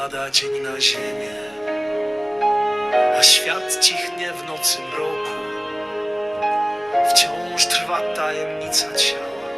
Spada dzień na ziemię, a świat cichnie w nocy mroku. Wciąż trwa tajemnica ciała,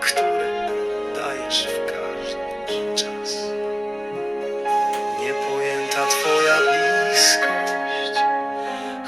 które dajesz w każdy czas. Niepojęta Twoja bliskość,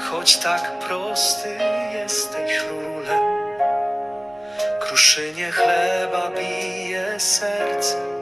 choć tak prosty jesteś królem. Kruszynie chleba bije serce,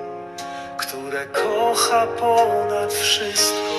które kocha ponad wszystko.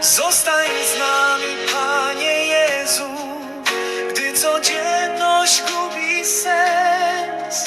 Zostań z nami, Panie Jezu, gdy codzienność gubi sens.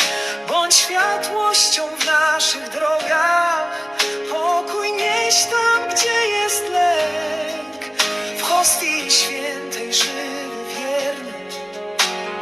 Bądź światłością w naszych drogach, pokój nieś tam, gdzie jest lęk. W hostii świętej żywy wierny,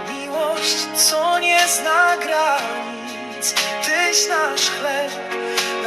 miłość, co nie zna granic.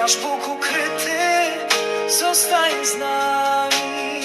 Nasz Bóg ukryty, zostań z nami.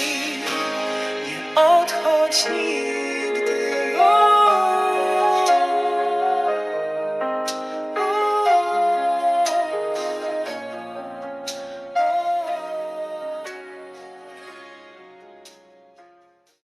Nie odchodź nigdy.